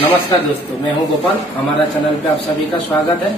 नमस्कार दोस्तों, मैं हूँ गोपाल। हमारा चैनल पे आप सभी का स्वागत है।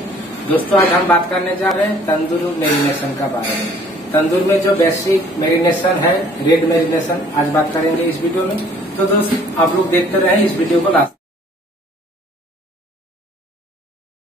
दोस्तों, आज हम बात करने जा रहे हैं तंदूर मेरीनेशन का बारे में। तंदूर में जो बेसिक मेरीनेशन है, रेड मेरीनेशन, आज बात करेंगे इस वीडियो में। तो दोस्त, आप लोग देखते रहे इस वीडियो को लास्ट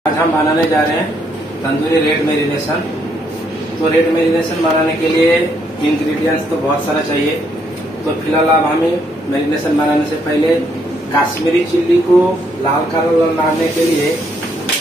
आज हम बनाने जा रहे हैं तंदूरी रेड मेरीनेशन। तो रेड मेरीनेशन बनाने के लिए इंग्रेडिएंट्स तो बहुत सारा चाहिए। तो फ़िलहाल अब हमें मेरिनेशन बनाने से पहले काश्मीरी चिल्ली को लाल कलर लाने के लिए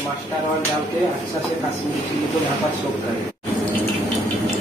मस्टर्ड ऑयल डाल के अच्छा से काश्मीरी चिल्ली को यहाँ पर सोख करें।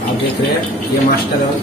आप देख रहे हैं ये मास्टर ऑयल।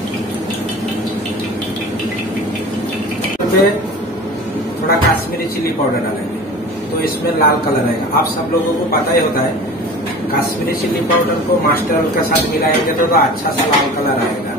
थोड़ा काश्मीरी चिल्ली पाउडर डालेंगे तो इसमें लाल कलर आएगा। आप सब लोगों को पता ही होता है काश्मीरी चिल्ली पाउडर को मास्टर के साथ मिलाएँगे तो, तो अच्छा सा लाल कलर आएगा।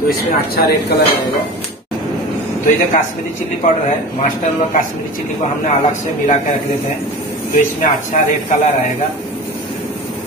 तो इसमें अच्छा रेड कलर आएगा। तो ये जो काश्मीरी चिल्ली पाउडर है मास्टर और काश्मीरी चिल्ली को हमने अलग से मिला के रख लेते हैं तो इसमें अच्छा रेड कलर आएगा।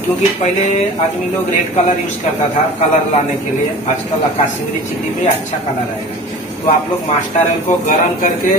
क्योंकि पहले आदमी लोग रेड कलर यूज़ करता था कलर लाने के लिए। आजकल काश्मीरी चिल्ली में अच्छा कलर आएगा। तो आप लोग मास्टर ऑयल को गर्म करके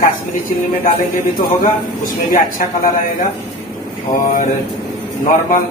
काश्मीरी चिल्ली में डालेंगे भी तो होगा, उसमें भी अच्छा कलर आएगा। और नॉर्मल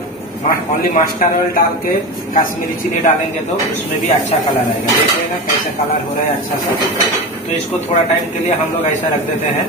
ओनली मास्टर ऑयल डाल के काश्मीरी चिली डालेंगे तो उसमें भी अच्छा कलर आएगा। देखिएगा कैसा कलर हो रहा है अच्छा सा। तो इसको थोड़ा टाइम के लिए हम लोग ऐसा रख देते हैं।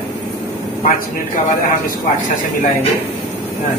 पाँच मिनट के बाद हम इसको अच्छा से मिलाएँगे। हाँ।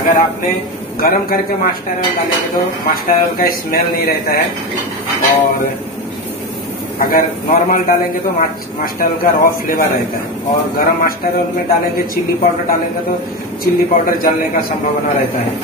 अगर आपने गर्म करके मास्टर ऑयल डालेंगे तो मास्टर ऑयल का स्मेल नहीं रहता है। और अगर नॉर्मल डालेंगे तो मास्टर ऑयल का रॉ फ्लेवर रहता है। और गर्म मास्टर ऑयल में डालेंगे चिल्ली पाउडर डालेंगे तो चिल्ली पाउडर जलने का संभावना रहता है।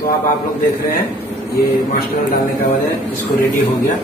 तो अब आप लोग देख रहे हैं। ये मास्टर डालने का वजह, इसको रेडी हो गया।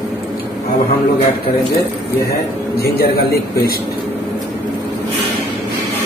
अब हम लोग ऐड करेंगे, ये है जिंजर गार्लिक पेस्ट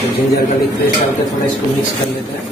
तो जिंजर गार्लिक पेस्ट डाल के थोड़ा इसको मिक्स कर लेते हैं।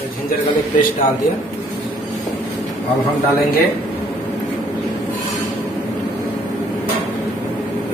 तो जिंजर गार्लिक पेस्ट डाल दिया। अब हम डालेंगे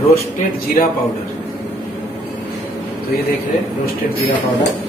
रोस्टेड जीरा पाउडर। तो ये देख रहे हैं रोस्टेड जीरा पाउडर।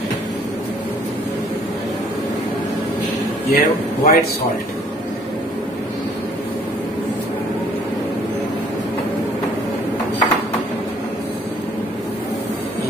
ये है व्हाइट सॉल्ट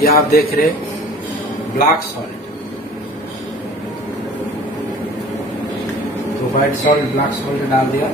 ये आप देख रहे ब्लैक सॉल्ट तो व्हाइट सॉल्ट ब्लैक सॉल्ट डाल दिया।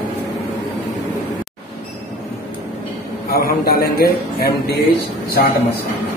अब हम डालेंगे M D H chaat masala.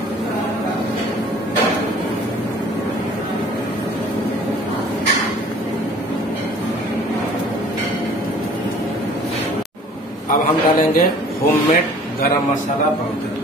अब हम डालेंगे होममेड गरम मसाला पाउडर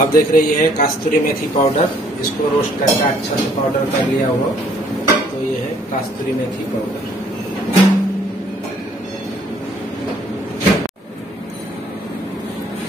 आप देख रहे ये है कास्तूरी मेथी पाउडर इसको रोस्ट करके अच्छा से पाउडर कर लिया हुआ। तो ये है कास्तूरी मेथी पाउडर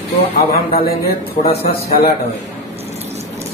तो अब हम डालेंगे थोड़ा सा सैलाड ऑयल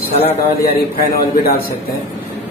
सैलाड ऑयल या रिफाइन ऑयल भी डाल सकते हैं।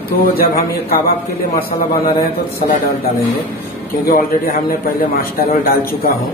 तो जब हम ये कबाब के लिए मसाला बना रहे हैं तो सलाड ऑयल डालेंगे। क्योंकि ऑलरेडी हमने पहले मास्टर ऑयल डाल चुका हूँ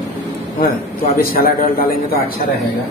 हाँ, तो अभी सैलाड ऑयल डालेंगे तो अच्छा रहेगा।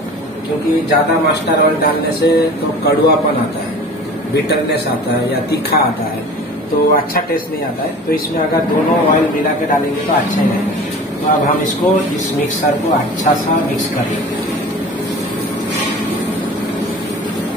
क्योंकि ज़्यादा मास्टर ऑयल डालने से तो कड़ुआपन आता है बिटरनेस आता है या तीखा आता है तो अच्छा टेस्ट नहीं आता है। तो इसमें अगर दोनों ऑयल मिला के डालेंगे तो अच्छा ही रहेगा। तो अब हम इसको इस मिक्सर को अच्छा सा मिक्स कर लेंगे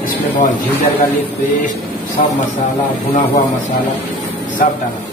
इसमें बहुत जिंजर गार्लिक पेस्ट सब मसाला भुना हुआ मसाला सब डाला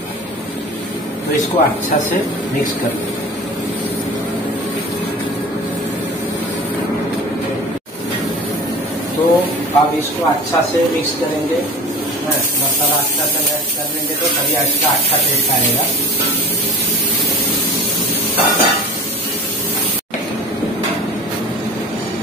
तो इसको अच्छा से मिक्स कर लें। तो अब इसको अच्छा से मिक्स करेंगे। हाँ, मसाला अच्छा से मिक्स कर लेंगे तो तभी इसका अच्छा टेस्ट आएगा।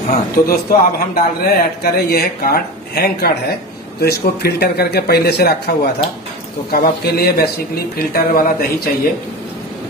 हाँ तो दोस्तों अब हम डाल रहे हैं ऐड करें ये है कार्ड हैंग कार्ड है। तो इसको फ़िल्टर करके पहले से रखा हुआ था। तो कबाब के लिए बेसिकली फ़िल्टर वाला दही चाहिए?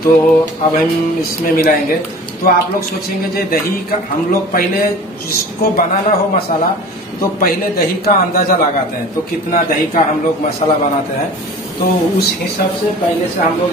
तो अब हम इसमें मिलाएँगे। तो आप लोग सोचेंगे जो दही का, हम लोग पहले जिसको बनाना हो मसाला तो पहले दही का अंदाज़ा लगाते हैं। तो कितना दही का हम लोग मसाला बनाते हैं। तो उस हिसाब से पहले से हम लोग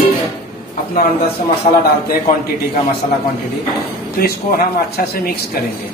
अपना अंदाज से मसाला डालते हैं क्वांटिटी का मसाला क्वांटिटी तो इसको हम अच्छा से मिक्स करेंगे।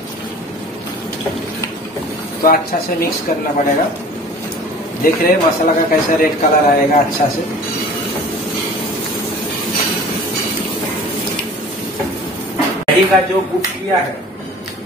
तो अच्छा से मिक्स करना पड़ेगा। देख रहे हैं, मसाला का कैसा रेड कलर आएगा अच्छा से। दही का जो गुट किया है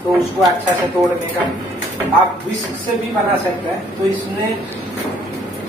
तो उसको अच्छा से तोड़ने का आप विस्क से भी बना सकते हैं तो इसमें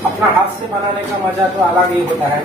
अपना हाथ से बनाने का मज़ा तो अलग ही होता है।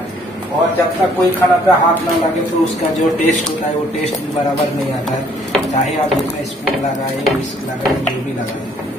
और जब तक कोई खाना पे हाथ ना लगे तो उसका जो टेस्ट होता है, वो टेस्ट भी बराबर नहीं आता है। चाहे आप उसमें स्पून लगाए विस्क लगाए, जो भी लगाए।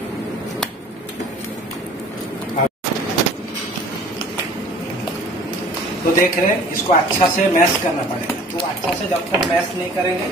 तो देख रहे हैं, इसको अच्छा से मैश करना पड़ेगा। तो अच्छा से जब तक मैश नहीं करेंगे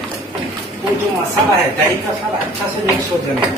तो जो मसाला है, दही का मसाला अच्छा से मिक्स हो जाएगा।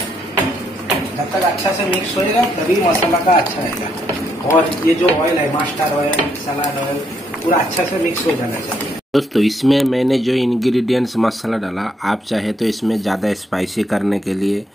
जब तक अच्छा से मिक्स होएगा, तभी मसाला का अच्छा आएगा और ये जो ऑयल है मास्टर ऑयल सलाद ऑयल पूरा अच्छा से मिक्स हो जाना चाहिए। दोस्तों, इसमें मैंने जो इंग्रेडिएंट्स मसाला डाला, आप चाहे तो इसमें ज़्यादा स्पाइसी करने के लिए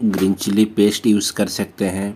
ग्रीन चिली पेस्ट यूज़ कर सकते हैं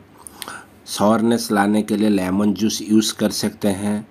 सॉरनेस लाने के लिए लेमन जूस यूज़ कर सकते हैं।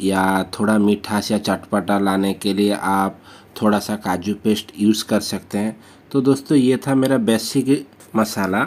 या थोड़ा मीठास या चटपटा लाने के लिए आप थोड़ा सा काजू पेस्ट यूज़ कर सकते हैं। तो दोस्तों, ये था मेरा बेसिक मसाला।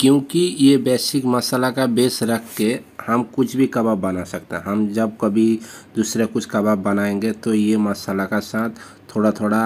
क्योंकि ये बेसिक मसाला का बेस रख के हम कुछ भी कबाब बना सकते हैं। हम जब कभी दूसरे कुछ कबाब बनाएँगे तो ये मसाला का साथ थोड़ा थोड़ा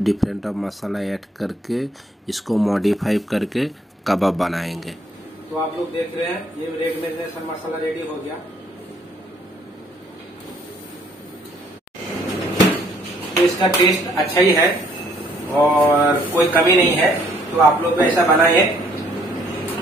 डिफरेंट ऑफ़ मसाला ऐड करके, इसको मॉडिफाई करके कबाब बनाएँगे। तो आप लोग देख रहे हैं, ये मसाला रेडी हो गया। तो इसका टेस्ट अच्छा ही है और कोई कमी नहीं है। तो आप लोग ऐसा बनाइए।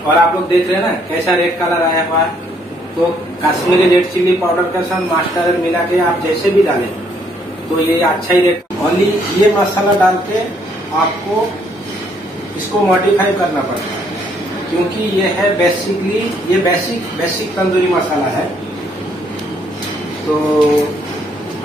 और आप लोग देख रहे हैं ना, कैसा रेड कलर आया हुआ तो कश्मीरी रेड चिल्ली पाउडर के साथ मास्टर मिला के आप जैसे भी डालें तो ये अच्छा ही रेड ओनली ये मसाला डाल के आपको इसको मॉडिफाई करना पड़ता है। क्योंकि ये है बेसिकली ये बेसिक बेसिक तंदूरी मसाला है। तो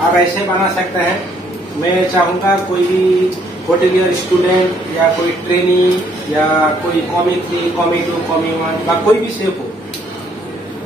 आप ऐसे बना सकते हैं। मैं चाहूँगा कोई भी होटलियर स्टूडेंट या कोई ट्रेनी या कोई commis three commis two commis one या कोई भी सेफ़ हो।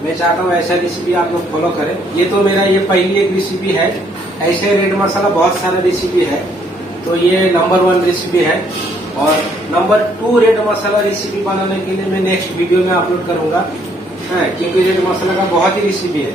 मैं चाहता हूँ ऐसा रेसिपी आप लोग फॉलो करें। ये तो मेरा ये पहली एक रेसिपी है। ऐसे रेड मसाला बहुत सारा रेसिपी है। तो ये नंबर वन रेसिपी है। और number two red masala recipe बनाने के लिए मैं नेक्स्ट वीडियो में अपलोड करूँगा। क्योंकि रेड मसाला का बहुत ही रेसिपी है।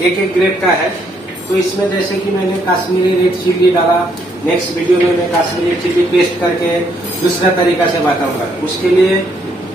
एक एक ग्रेड का है। तो इसमें जैसे कि मैंने काश्मीरी रेड चिल्ली डाला नेक्स्ट वीडियो में मैं काश्मीरी चिल्ली पेस्ट करके दूसरा तरीका से बताऊँगा। उसके लिए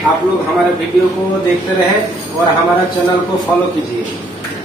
आप लोग हमारे वीडियो को देखते रहे और हमारा चैनल को फॉलो कीजिए।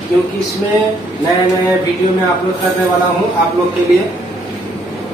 क्योंकि इसमें नए नए वीडियो में अपलोड करने वाला हूँ आप लोग के लिए।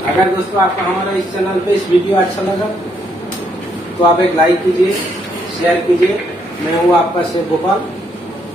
अगर दोस्तों आपको हमारा इस चैनल पे इस वीडियो अच्छा लगा तो आप एक लाइक कीजिए शेयर कीजिए। मैं हूँ आपका शेख गोपाल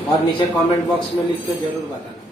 और नीचे कमेंट बॉक्स में लिख के ज़रूर बताना।